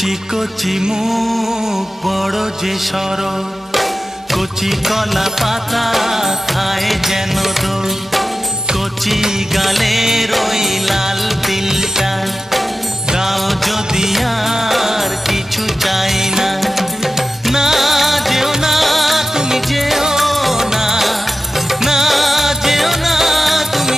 কচি কচি মুখ বড় যে সর। কচি কলা পাতা খায় যেন দো কচি গালে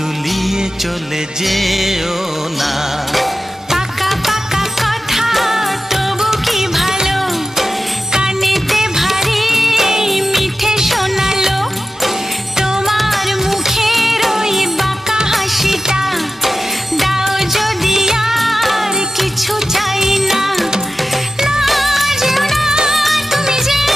দুলিয়ে চলে যেও না।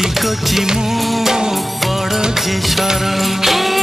কচি কচি মুখ বড় যে সরম।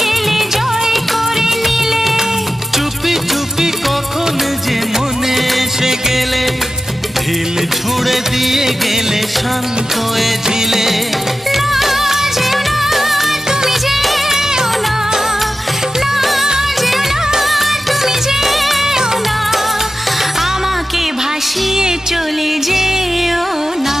চলে যেও না।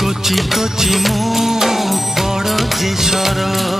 কচি কচি মুখ বড় যে সরল।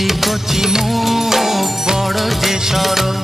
কচি কচি মুখ, বড় যে সরল।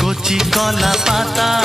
কচি কলা পাতা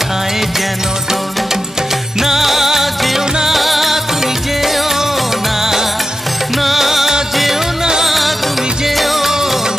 খায় যেন না না না।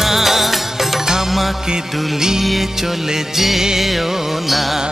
না। আমাকে দুলিয়ে চলে যেও না।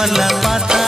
கண்ணால பார்த்தா